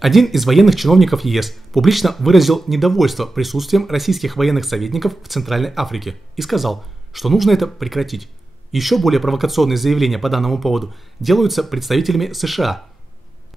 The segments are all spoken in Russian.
Один из военных чиновников ЕС публично выразил недовольство присутствием российских военных советников в Центральной Африке и сказал, что нужно это прекратить. Еще более провокационные заявления по данному поводу делаются представителями США.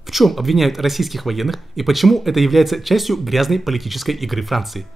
В чем обвиняют российских военных и почему это является частью грязной политической игры Франции –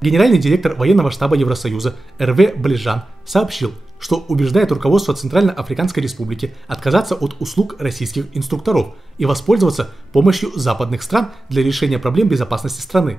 Генеральный директор военного штаба Евросоюза РВ Ближан сообщил, что убеждает руководство Центральноафриканской Республики отказаться от услуг российских инструкторов и воспользоваться помощью западных стран для решения проблем безопасности страны.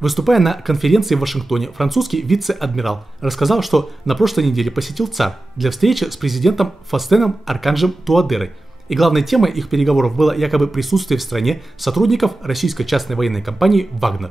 Выступая на конференции в Вашингтоне, французский вице-адмирал рассказал, что на прошлой неделе посетил ЦАР для встречи с президентом Фастеном Арканжем Туадерой. И главной темой их переговоров было якобы присутствие в стране сотрудников российской частной военной компании «Вагнер».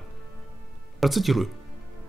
Процитирую.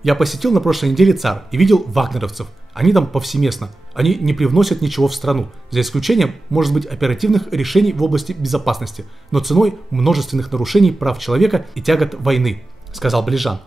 «Я посетил на прошлой неделе ЦАР и видел вагнеровцев. Они там повсеместно. Они не привносят ничего в страну, за исключением, может быть, оперативных решений в области безопасности, но ценой множественных нарушений прав человека и тягот войны», — сказал Ближан.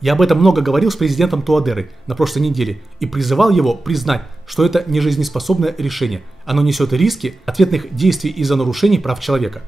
Я об этом много говорил с президентом Туадеры на прошлой неделе и призывал его признать, что это не жизнеспособное решение. Оно несет риски ответных действий из-за нарушений прав человека.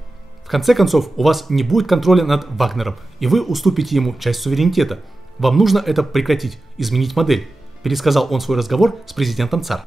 В конце концов, у вас не будет контроля над Вагнером, и вы уступите ему часть суверенитета. Вам нужно это прекратить, изменить модель, пересказал он свой разговор с президентом ЦАР.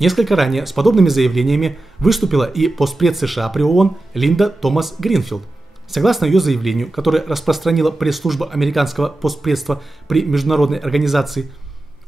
Несколько ранее с подобными заявлениями выступила и постпред США при ООН Линда Томас Гринфилд. Согласно ее заявлению, которое распространила пресс-служба американского постпредства при международной организации,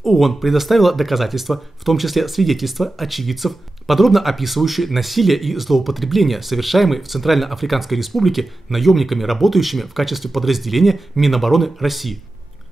ООН предоставила доказательства, в том числе свидетельства очевидцев подробно описывающий насилие и злоупотребления, совершаемые в Центральноафриканской Республике наемниками, работающими в качестве подразделения Минобороны России.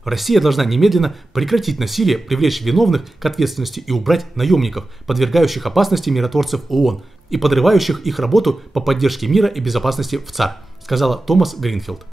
Россия должна немедленно прекратить насилие, привлечь виновных к ответственности и убрать наемников, подвергающих опасности миротворцев ООН и подрывающих их работу по поддержке мира и безопасности в ЦАР, сказала Томас Гринфилд.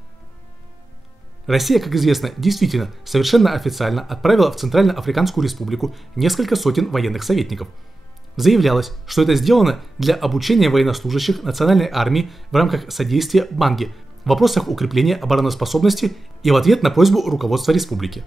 Россия, как известно, действительно совершенно официально отправила в Центральноафриканскую республику несколько сотен военных советников – Заявлялось, что это сделано для обучения военнослужащих национальной армии в рамках содействия Банге в вопросах укрепления обороноспособности и в ответ на просьбу руководства республики.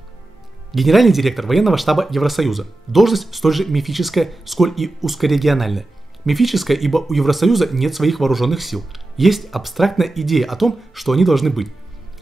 Генеральный директор военного штаба Евросоюза. Должность столь же мифическая, сколь и узкорегиональная. Мифическая, ибо у Евросоюза нет своих вооруженных сил. Есть абстрактная идея о том, что они должны быть.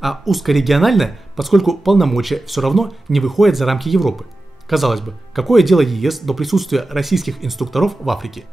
А узкорегиональная, поскольку полномочия все равно не выходят за рамки Европы. Казалось бы, какое дело ЕС до присутствия российских инструкторов в Африке?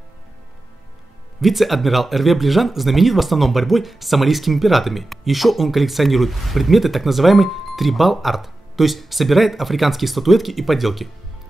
Вице-адмирал РВ Ближан знаменит в основном борьбой с сомалийскими пиратами. Еще он коллекционирует предметы так называемый трибал арт, то есть собирает африканские статуэтки и поделки.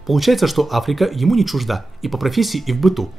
Получается, что Африка ему не чужда и по профессии, и в быту.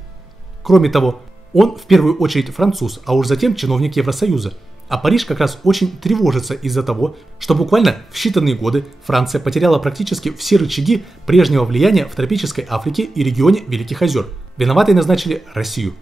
Кроме того, он в первую очередь француз, а уж затем чиновник Евросоюза – а Париж как раз очень тревожится из-за того, что буквально в считанные годы Франция потеряла практически все рычаги прежнего влияния в тропической Африке и регионе Великих озер. Виноватой назначили Россию.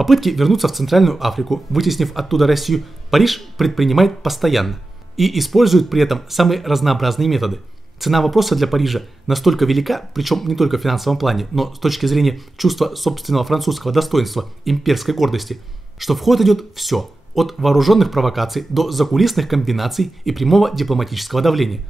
Попытки вернуться в Центральную Африку, вытеснив оттуда Россию, Париж предпринимает постоянно и использует при этом самые разнообразные методы. Цена вопроса для Парижа настолько велика, причем не только в финансовом плане, но с точки зрения чувства собственного французского достоинства, имперской гордости, что в ход идет все – от вооруженных провокаций до закулисных комбинаций и прямого дипломатического давления.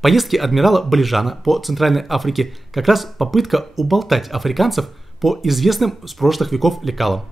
Поездки адмирала Ближана по Центральной Африке как раз попытка уболтать африканцев по известным с прошлых веков лекалам.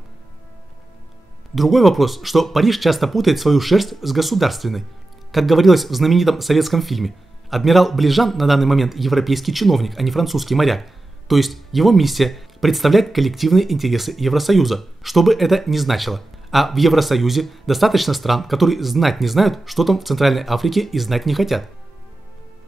Другой вопрос, что Париж часто путает свою шерсть с государственной. Как говорилось в знаменитом советском фильме, адмирал Ближан на данный момент европейский чиновник, а не французский моряк. То есть его миссия – представлять коллективные интересы Евросоюза, что бы это ни значило – а в Евросоюзе достаточно стран, которые знать не знают, что там в Центральной Африке и знать не хотят.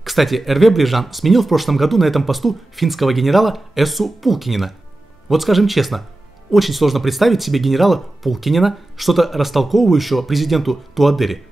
Кстати, РВ Брижан сменил в прошлом году на этом посту финского генерала Эссу Пулкинина. Вот скажем честно, очень сложно представить себе генерала Пулкинина, что-то растолковывающего президенту Туадери.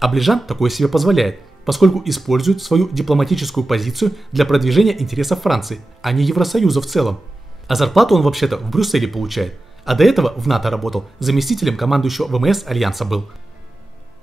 А Ближан такое себе позволяет, поскольку использует свою дипломатическую позицию для продвижения интересов Франции, а не Евросоюза в целом. А зарплату он вообще-то в Брюсселе получает – а до этого в НАТО работал, заместителем командующего ВМС Альянса был.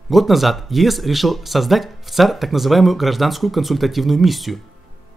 Год назад ЕС решил создать в ЦАР так называемую гражданскую консультативную миссию.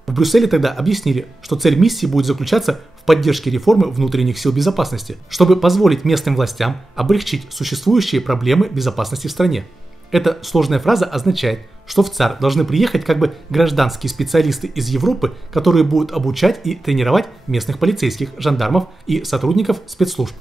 В Брюсселе тогда объяснили, что цель миссии будет заключаться в поддержке реформы внутренних сил безопасности, чтобы позволить местным властям облегчить существующие проблемы безопасности в стране. Эта сложная фраза означает, что в ЦАР должны приехать как бы гражданские специалисты из Европы, которые будут обучать и тренировать местных полицейских, жандармов и сотрудников спецслужб.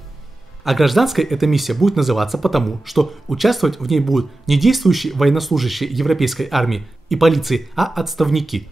А гражданской эта миссия будет называться потому, что участвовать в ней будут не действующие военнослужащие европейской армии и полиции, а отставники.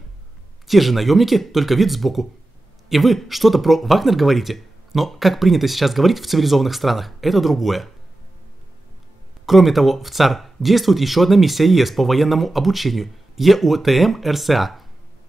Те же наемники, только вид сбоку. И вы что-то про Вагнер говорите, но как принято сейчас говорить в цивилизованных странах, это другое. Кроме того, в ЦАР действует еще одна миссия ЕС по военному обучению – ЕУТМ РСА.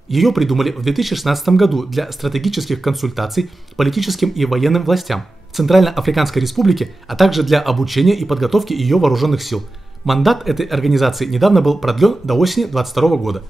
Ее придумали в 2016 году для стратегических консультаций политическим и военным властям Центральноафриканской Республики, а также для обучения и подготовки ее вооруженных сил. Мандат этой организации недавно был продлен до осени 2022 года.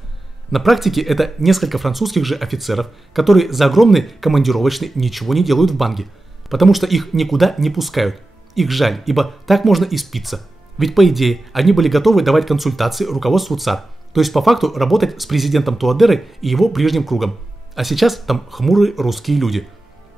На практике это несколько французских же офицеров, которые за огромный командировочный ничего не делают в банге, потому что их никуда не пускают. Их жаль, ибо так можно и спиться – ведь по идее они были готовы давать консультации руководству ЦАР, то есть по факту работать с президентом Туадеры и его ближним кругом. А сейчас там хмурые русские люди.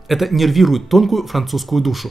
Это нервирует тонкую французскую душу.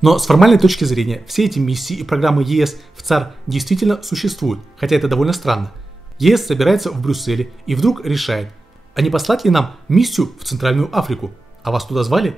Но с формальной точки зрения, все эти миссии и программы ЕС в ЦАР действительно существуют, хотя это довольно странно. ЕС собирается в Брюсселе и вдруг решает, а не послать ли нам миссию в Центральную Африку? А вас туда звали?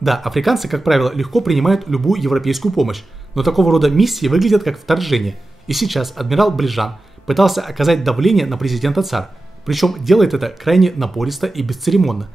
Да, африканцы, как правило, легко принимают любую европейскую помощь, но такого рода миссии выглядят как вторжение. И сейчас адмирал Ближан пытался оказать давление на президента ЦАР, причем делает это крайне напористо и бесцеремонно.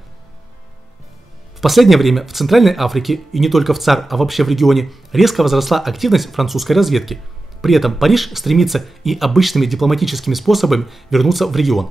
В последнее время в Центральной Африке, и не только в ЦАР, а вообще в регионе, резко возросла активность французской разведки. При этом Париж стремится и обычными дипломатическими способами вернуться в регион.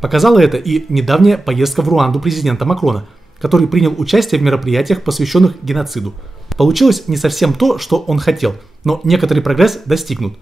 Показала это и недавняя поездка в Руанду президента Макрона, который принял участие в мероприятиях, посвященных геноциду – Получилось не совсем то, что он хотел, но некоторый прогресс достигнут.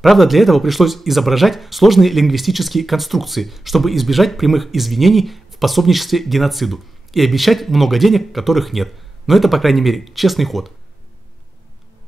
Правда, для этого пришлось изображать сложные лингвистические конструкции, чтобы избежать прямых извинений в пособничестве геноциду и обещать много денег, которых нет. Но это, по крайней мере, честный ход.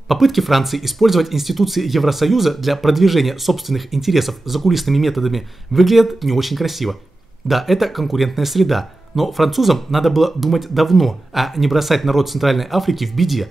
Попытки Франции использовать институции Евросоюза для продвижения собственных интересов закулисными методами выглядят не очень красиво. Да, это конкурентная среда, но французам надо было думать давно, а не бросать народ Центральной Африки в беде.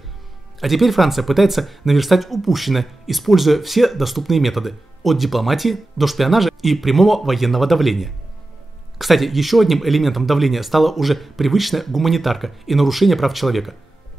А теперь Франция пытается наверстать упущенное, используя все доступные методы, от дипломатии до шпионажа и прямого военного давления. Кстати, еще одним элементом давления стала уже привычная гуманитарка и нарушение прав человека.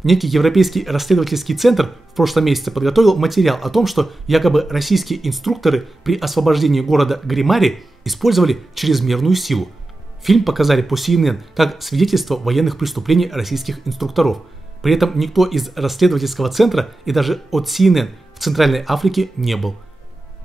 Некий Европейский расследовательский центр в прошлом месяце подготовил материал о том, что якобы российские инструкторы при освобождении города Гримари использовали чрезмерную силу – Фильм показали по CNN как свидетельство военных преступлений российских инструкторов. При этом никто из расследовательского центра и даже от CNN в Центральной Африке не был.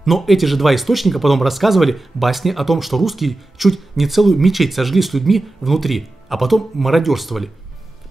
Но эти же два источника потом рассказывали басни о том, что русские чуть не целую мечеть сожгли с людьми внутри, а потом мародерствовали.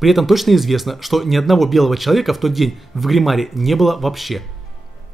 При этом точно известно, что ни одного белого человека в тот день в Гримаре не было вообще.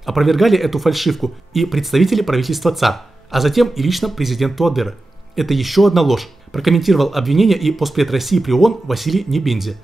Опровергали эту фальшивку и представители правительства ЦАР, а затем и лично президент Туадера. Это еще одна ложь, прокомментировал обвинение и постпред России при ООН Василий Небензи.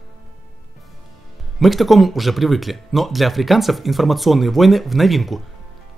Мы к такому уже привыкли, но для африканцев информационные войны в новинку.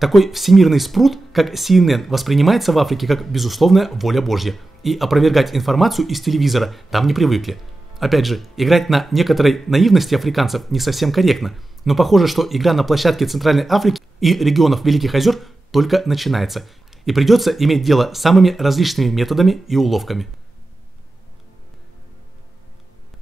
Такой всемирный спрут, как CNN, воспринимается в Африке как безусловная воля Божья. И опровергать информацию из телевизора там не привыкли. Опять же, играть на некоторой наивности африканцев не совсем корректно, но похоже, что игра на площадке Центральной Африки и регионов Великих озер только начинается, и придется иметь дело с самыми различными методами и уловками.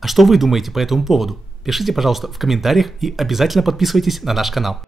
А что вы думаете по этому поводу? Пишите, пожалуйста, в комментариях и обязательно подписывайтесь на наш канал.